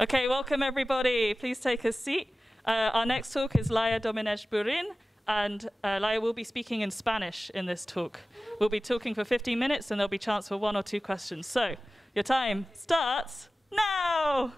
Okay, welcome everybody. Please take a seat. Uh, our next talk is Laia Domenech Burin, and uh, Laia will be speaking in Spanish in this talk. We'll be talking for 15 minutes, and there'll be chance for one or two questions. So, your time starts now.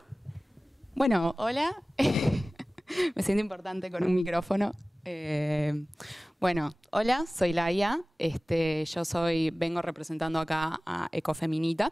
Bueno, hola. Me siento importante con un micrófono. Eh, bueno, hola, soy Laia. Este, yo soy, vengo representando acá a Ecofeminita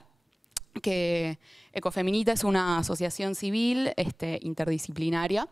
que Ecofeminita es una asociación civil este, interdisciplinaria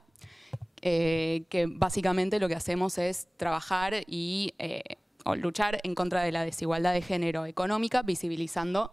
eh, que básicamente lo que hacemos es trabajar y eh, luchar en contra de la desigualdad de género económica, visibilizando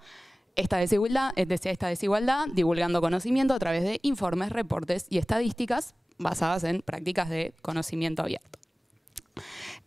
esta desigualdad, esta desigualdad, divulgando conocimiento a través de informes, reportes y estadísticas basadas en prácticas de conocimiento abierto.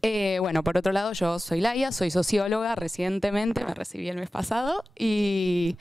Eh, bueno, por otro lado, yo soy Laia, soy socióloga, recientemente me recibí el mes pasado y,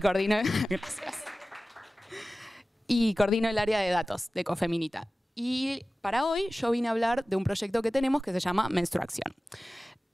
coordino, y coordino el área de datos de Cofeminita. Y para hoy yo vine a hablar de un proyecto que tenemos que se llama Menstruación.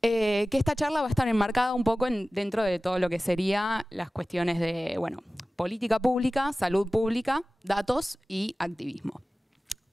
Eh, que esta charla va a estar enmarcada un poco dentro de todo lo que sería las cuestiones de, bueno, política pública, salud pública, datos y activismo.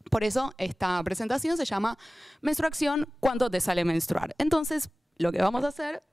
Por eso esta presentación se llama Menstruación, ¿cuánto te sale menstruar? Entonces, lo que vamos a hacer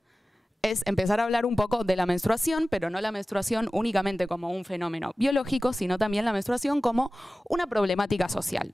es empezar a hablar un poco de la menstruación, pero no la menstruación únicamente como un fenómeno biológico, sino también la menstruación como una problemática social.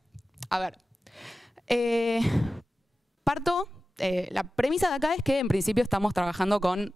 A ver, eh, parto, eh, la premisa de acá es que en principio estamos trabajando con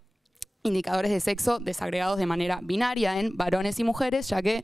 indicadores de sexo desagregados de manera binaria en varones y mujeres, ya que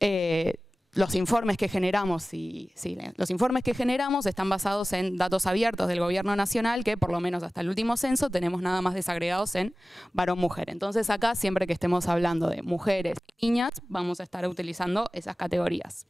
eh, los informes que generamos y los informes que generamos están basados en datos abiertos del gobierno nacional que por lo menos hasta el último censo tenemos nada más desagregados en varón mujer. Entonces acá siempre que estemos hablando de mujeres y niñas vamos a estar utilizando esas categorías.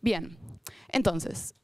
Bien, entonces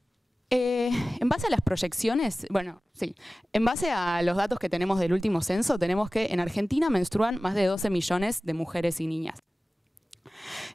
eh, en base a las proyecciones, bueno, sí, en base a los datos que tenemos del último censo, tenemos que en Argentina menstruan más de 12 millones de mujeres y niñas.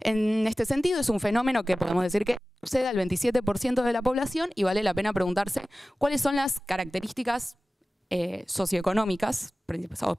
En este sentido, es un fenómeno que podemos decir que sucede al 27% de la población y vale la pena preguntarse cuáles son las características eh, socioeconómicas,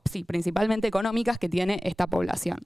sí, principalmente económicas, que tiene esta población.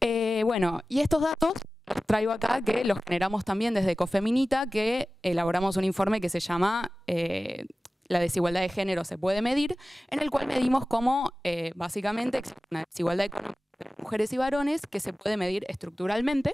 Eh, bueno, y estos datos los traigo acá que los generamos también desde Cofeminita, que elaboramos un informe que se llama eh, La desigualdad de género se puede medir, en el cual medimos cómo básicamente existe una desigualdad económica mujeres y varones que se puede medir estructuralmente.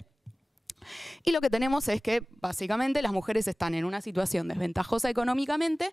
Y lo que tenemos es que básicamente las mujeres están en una situación desventajosa económicamente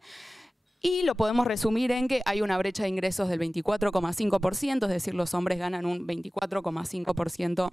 y lo podemos resumir en que hay una brecha de ingresos del 24,5%, es decir, los hombres ganan un 24,5%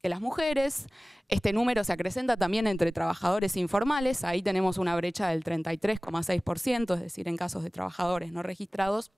que las mujeres. Este número se acrecenta también entre trabajadores informales, ahí tenemos una brecha del 33,6%, es decir, en casos de trabajadores no registrados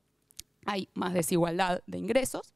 hay más desigualdad de ingresos.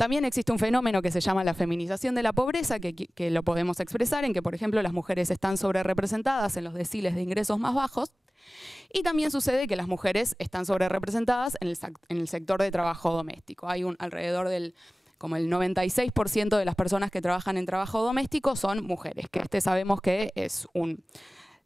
También existe un fenómeno que se llama la feminización de la pobreza, que, lo podemos expresar en que, por ejemplo, las mujeres están sobre representadas en los deciles de ingresos más bajos. Y también sucede que las mujeres están sobre representadas en el, sector de trabajo doméstico. Hay un alrededor del como el 96% de las personas que trabajan en trabajo doméstico son mujeres, que este sabemos que es un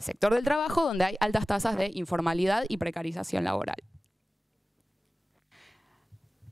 sector del trabajo donde hay altas tasas de informalidad y precarización laboral.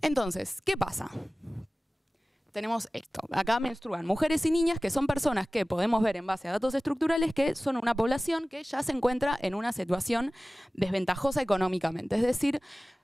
Entonces, ¿qué pasa? Tenemos esto. Acá menstruan mujeres y niñas que son personas que podemos ver en base a datos estructurales que son una población que ya se encuentra en una situación desventajosa económicamente. Es decir,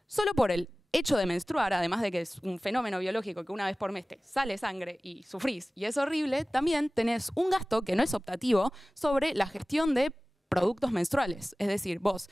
solo por el hecho de menstruar, además de que es un fenómeno biológico que una vez por mes te sale sangre y sufrís y es horrible, también tenés un gasto que no es optativo sobre la gestión de productos menstruales. Es decir, vos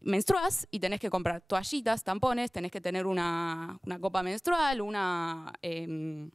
menstruás y tenés que comprar toallitas, tampones, tenés que tener una, copa menstrual, una, em,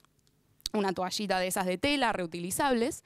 una toallita de esas de tela reutilizables.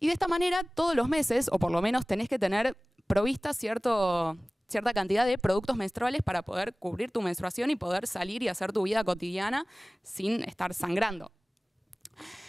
Y de esta manera, todos los meses, o por lo menos tenés que tener provista cierto, cierta cantidad de productos menstruales para poder cubrir tu menstruación y poder salir y hacer tu vida cotidiana sin estar sangrando.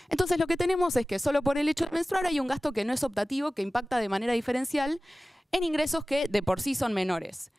Entonces lo que tenemos es que solo por el hecho de menstruar hay un gasto que no es optativo, que impacta de manera diferencial en ingresos que de por sí son menores.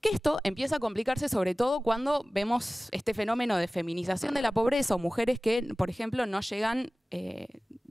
Que esto empieza a complicarse sobre todo cuando vemos este fenómeno de feminización de la pobreza o mujeres que, por ejemplo, no llegan eh,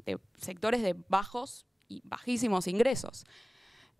de sectores de bajos y bajísimos ingresos.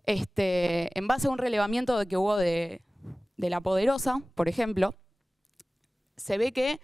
Este, en base a un relevamiento que hubo de, de la poderosa, por ejemplo, se ve que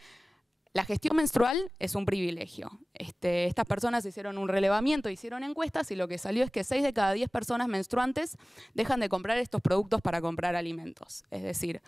la gestión menstrual es un privilegio. Este, estas personas hicieron un relevamiento, hicieron encuestas y lo que salió es que 6 de cada 10 personas menstruantes dejan de comprar estos productos para comprar alimentos. Es decir,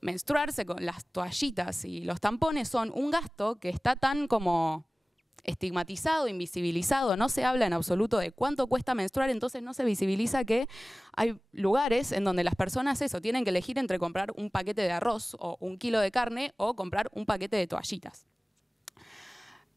menstruarse con las toallitas y los tampones son un gasto que está tan como estigmatizado, invisibilizado, no se habla en absoluto de cuánto cuesta menstruar, entonces no se visibiliza que hay lugares en donde las personas eso, tienen que elegir entre comprar un paquete de arroz o un kilo de carne o comprar un paquete de toallitas.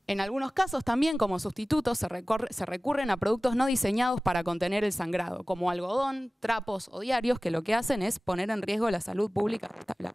En algunos casos también como sustitutos se, recurren a productos no diseñados para contener el sangrado, como algodón, trapos o diarios, que lo que hacen es poner en riesgo la salud pública,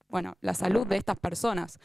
bueno, la salud de estas personas.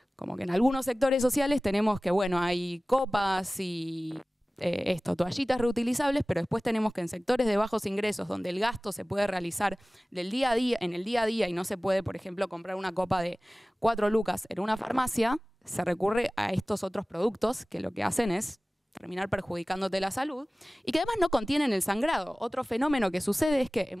Como que en algunos sectores sociales tenemos que, bueno, hay copas y eh, esto, toallitas reutilizables, pero después tenemos que en sectores de bajos ingresos, donde el gasto se puede realizar del día a día, en el día a día y no se puede, por ejemplo, comprar una copa de cuatro lucas en una farmacia, se recurre a estos otros productos que lo que hacen es terminar perjudicándote la salud y que además no contienen el sangrado. Otro fenómeno que sucede es que en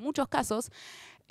muchos casos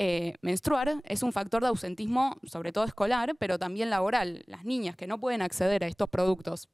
eh, menstruar es un factor de ausentismo, sobre todo escolar, pero también laboral. Las niñas que no pueden acceder a estos productos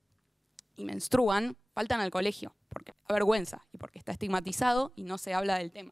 y menstruan, faltan al colegio, porque da vergüenza y porque está estigmatizado y no se habla del tema.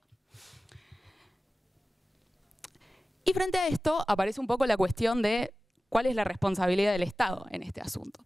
Y frente a esto aparece un poco la cuestión de cuál es la responsabilidad del Estado en este asunto.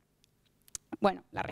Bueno, la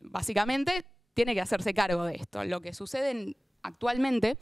básicamente tiene que hacerse cargo de esto. Lo que sucede actualmente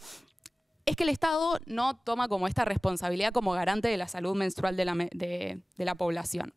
es que el Estado no toma como esta responsabilidad como garante de la salud menstrual de la, población.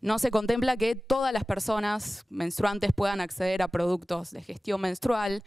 No se contempla que todas las personas menstruantes puedan acceder a productos de gestión menstrual.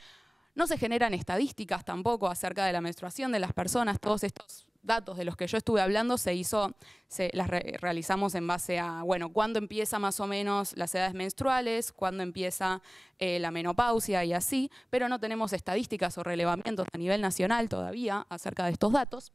No se generan estadísticas tampoco acerca de la menstruación de las personas. Todos estos datos de los que yo estuve hablando se hizo, se, las realizamos en base a, bueno, cuándo empieza más o menos las edades menstruales, cuándo empieza eh, la menopausia y así, pero no tenemos estadísticas o relevamientos a nivel nacional todavía acerca de estos datos.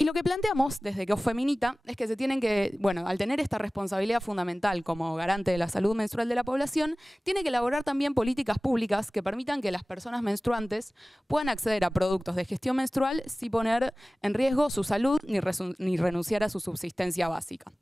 Y lo que planteamos desde que Feminita es que se tienen que, bueno, al tener esta responsabilidad fundamental como garante de la salud menstrual de la población, tiene que elaborar también políticas públicas que permitan que las personas menstruantes puedan acceder a productos de gestión menstrual sin poner en riesgo su salud ni, ni renunciar a su subsistencia básica.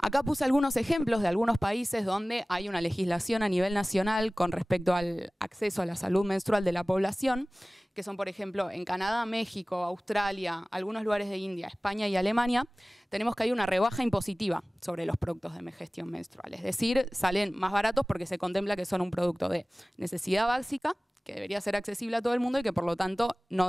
Acá puse algunos ejemplos de algunos países donde hay una legislación a nivel nacional con respecto al acceso a la salud menstrual de la población, que son, por ejemplo, en Canadá, México, Australia, algunos lugares de India, España y Alemania, tenemos que hay una rebaja impositiva sobre los productos de gestión menstrual. Es decir, salen más baratos porque se contempla que son un producto de necesidad básica, que debería ser accesible a todo el mundo y que por lo tanto no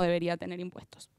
debería tener impuestos.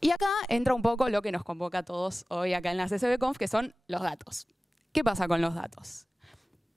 Y acá entra un poco lo que nos convoca a todos hoy acá en la CCBConf, que son los datos. ¿Qué pasa con los datos?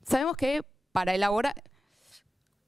Sabemos que para elaborar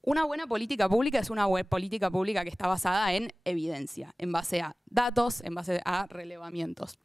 una buena política pública es una política pública que está basada en evidencia, en base a datos, en base a relevamientos.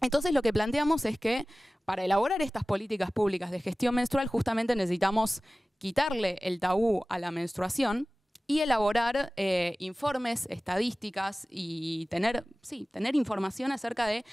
Entonces lo que planteamos es que para elaborar estas políticas públicas de gestión menstrual justamente necesitamos quitarle el tabú a la menstruación y elaborar eh, informes, estadísticas y tener, sí, tener información acerca de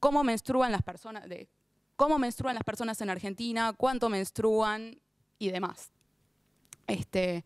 cómo menstruan las personas, de cómo menstruan las personas en Argentina, cuánto menstruan y demás. Este,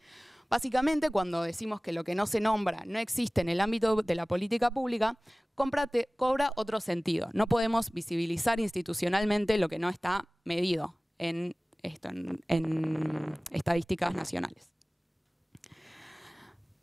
básicamente, cuando decimos que lo que no se nombra no existe en el ámbito de la política pública, cobra otro sentido. No podemos visibilizar institucionalmente lo que no está medido en, en estadísticas nacionales.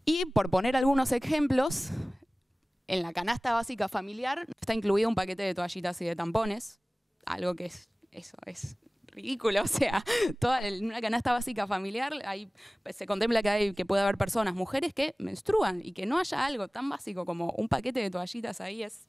Y por poner algunos ejemplos, en la canasta básica familiar está incluido un paquete de toallitas y de tampones, algo que es, eso es ridículo, o sea, toda, en una canasta básica familiar ahí se contempla que, hay, que puede haber personas, mujeres que menstruan y que no haya algo tan básico como un paquete de toallitas ahí es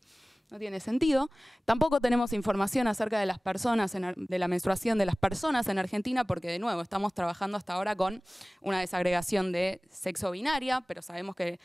no tiene sentido. Tampoco tenemos información acerca de las personas, de la menstruación de las personas en Argentina, porque de nuevo estamos trabajando hasta ahora con una desagregación de sexo binaria, pero sabemos que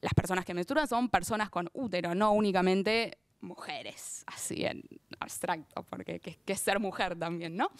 las personas que menstruan son personas con útero, no únicamente mujeres, así en abstracto, porque que, es ser mujer también, ¿no?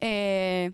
Eh,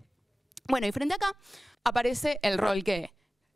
bueno, y frente acá aparece el rol que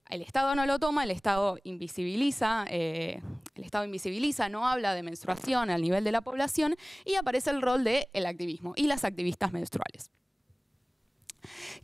el Estado no lo toma, el Estado invisibiliza, eh, el Estado invisibiliza, no habla de menstruación al nivel de la población y aparece el rol del el activismo y las activistas menstruales.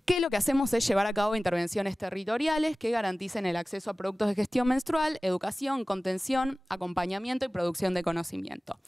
Que lo que hacemos es llevar a cabo intervenciones territoriales que garanticen el acceso a productos de gestión menstrual, educación, contención, acompañamiento y producción de conocimiento.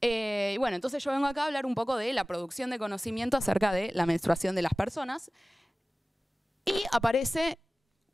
Eh, y bueno, entonces yo vengo acá a hablar un poco de la producción de conocimiento acerca de la menstruación de las personas. Y aparece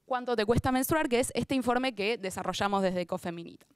cuánto te cuesta menstruar, que es este informe que desarrollamos desde Cofeminita.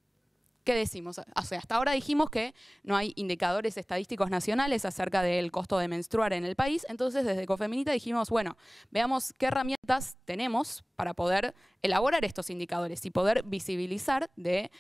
¿Qué decimos? O sea, hasta ahora dijimos que no hay indicadores estadísticos nacionales acerca del costo de menstruar en el país, entonces desde Cofeminita dijimos, bueno, veamos qué herramientas tenemos para poder elaborar estos indicadores y poder visibilizar de,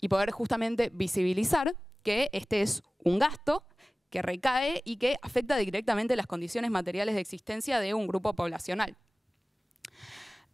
y poder justamente visibilizar que este es un gasto que recae y que afecta directamente las condiciones materiales de existencia de un grupo poblacional.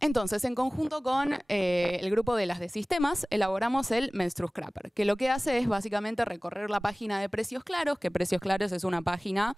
Entonces, en conjunto con eh, el grupo de las de sistemas, elaboramos el Menstru Scrapper, que lo que hace es básicamente recorrer la página de Precios Claros, que Precios Claros es una página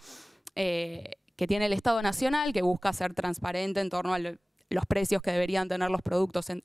eh, que tiene el Estado Nacional, que busca ser transparente en torno a los precios que deberían tener los productos en,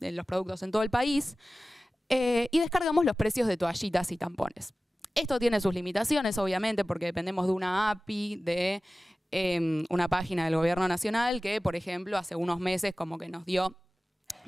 los productos en todo el país, eh, y descargamos los precios de toallitas y tampones. Esto tiene sus limitaciones, obviamente, porque dependemos de una API, de Em, una página del gobierno nacional que, por ejemplo, hace unos meses como que nos dio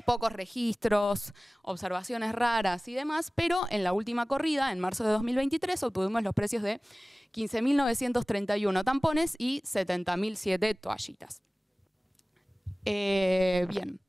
pocos registros, observaciones raras y demás, pero en la última corrida, en marzo de 2023, obtuvimos los precios de 15.931 tampones y 70.007 toallitas. Eh, bien.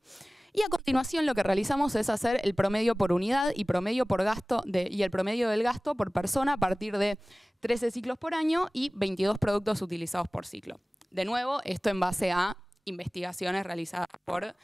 Y a continuación lo que realizamos es hacer el promedio por unidad y promedio por gasto y el promedio del gasto por persona a partir de 13 ciclos por año y 22 productos utilizados por ciclo. De nuevo, esto en base a investigaciones realizadas por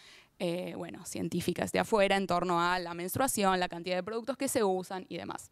eh, bueno, científicas de afuera en torno a la menstruación, la cantidad de productos que se usan y demás.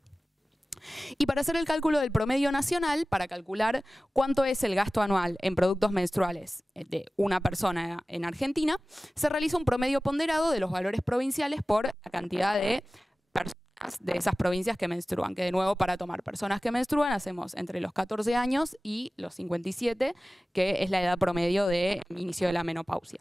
Y para hacer el cálculo del promedio nacional, para calcular cuánto es el gasto anual en productos menstruales eh, de una persona en Argentina, se realiza un promedio ponderado de los valores provinciales por la cantidad de personas de esas provincias que menstruan, que de nuevo para tomar personas que menstruan hacemos entre los 14 años y los 57, que es la edad promedio de inicio de la menopausia.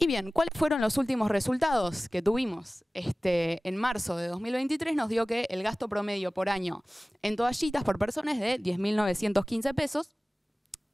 Y bien, ¿cuáles fueron los últimos resultados que tuvimos? Este, en marzo de 2023 nos dio que el gasto promedio por año en toallitas por persona es de 10.915 pesos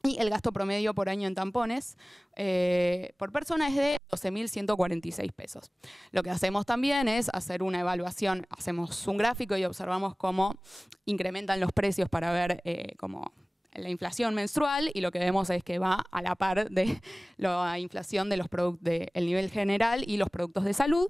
y el gasto promedio por año en tampones eh, por persona es de 12.146 pesos. Lo que hacemos también es hacer una evaluación, hacemos un gráfico y observamos cómo incrementan los precios para ver eh, cómo la inflación menstrual y lo que vemos es que va a la par de la inflación del de nivel general y los productos de salud.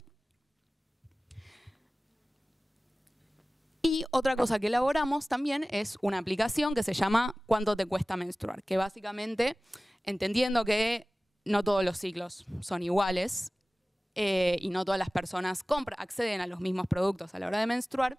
Y otra cosa que elaboramos también es una aplicación que se llama ¿Cuánto te cuesta menstruar? Que básicamente, entendiendo que no todos los ciclos son iguales eh, y no todas las personas acceden a los mismos productos a la hora de menstruar,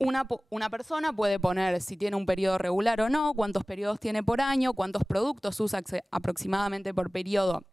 una, persona puede poner si tiene un periodo regular o no, cuántos periodos tiene por año, cuántos productos usa aproximadamente por periodo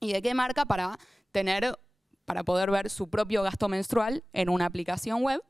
y de qué marca para tener para poder ver su propio gasto menstrual en una aplicación web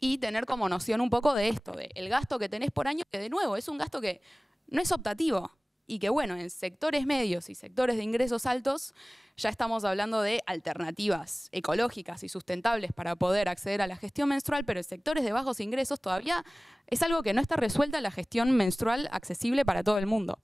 y tener como noción un poco de esto, de el gasto que tenés por año, que de nuevo es un gasto que no es optativo y que bueno, en sectores medios y sectores de ingresos altos ya estamos hablando de alternativas ecológicas y sustentables para poder acceder a la gestión menstrual, pero en sectores de bajos ingresos todavía es algo que no está resuelta la gestión menstrual accesible para todo el mundo.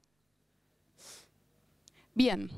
Bien.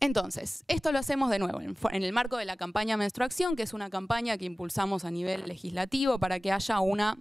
Entonces, esto lo hacemos de nuevo en el marco de la campaña Menstruación, que es una campaña que impulsamos a nivel legislativo para que haya una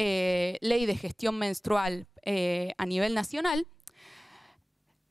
eh, ley de gestión menstrual eh, a nivel nacional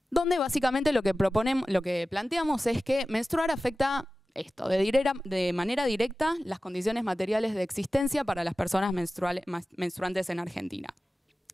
donde básicamente lo que planteamos es que menstruar afecta esto, de, manera directa las condiciones materiales de existencia para las personas menstruantes en Argentina.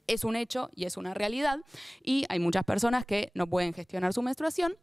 Es un hecho y es una realidad y hay muchas personas que no pueden gestionar su menstruación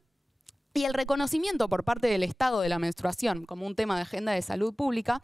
y el reconocimiento por parte del Estado de la menstruación como un tema de agenda de salud pública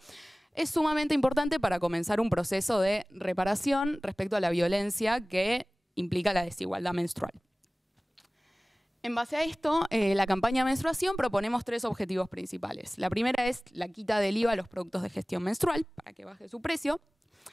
es sumamente importante para comenzar un proceso de reparación respecto a la violencia que implica la desigualdad menstrual. En base a esto, eh, la campaña menstruación proponemos tres objetivos principales. La primera es la quita del IVA a los productos de gestión menstrual para que baje su precio.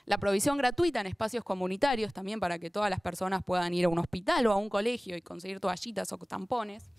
La provisión gratuita en espacios comunitarios también para que todas las personas puedan ir a un hospital o a un colegio y conseguir toallitas o tampones.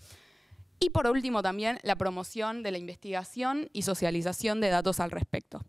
Y por último también la promoción de la investigación y socialización de datos al respecto.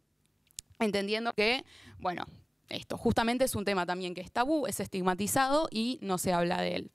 Entendiendo que, bueno, esto justamente es un tema también que es tabú, es estigmatizado y no se habla de él.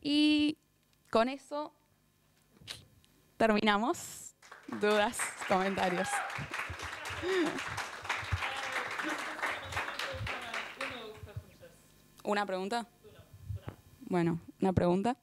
Y con eso terminamos. ¿Dudas? ¿Comentarios? ¿Una pregunta? Bueno, ¿una pregunta?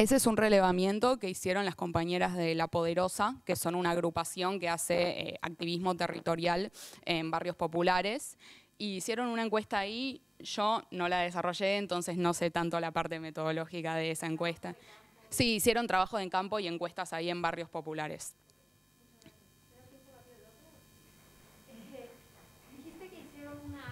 Ese es un relevamiento que hicieron las compañeras de La Poderosa, que son una agrupación que hace eh, activismo territorial en barrios populares. Y hicieron una encuesta ahí, yo no la desarrollé, entonces no sé tanto la parte metodológica de esa encuesta. Sí, hicieron trabajo en campo y encuestas ahí en barrios populares.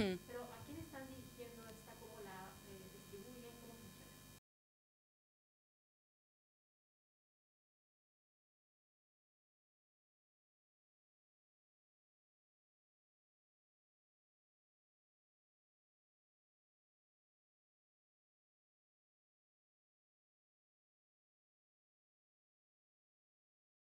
Hmm.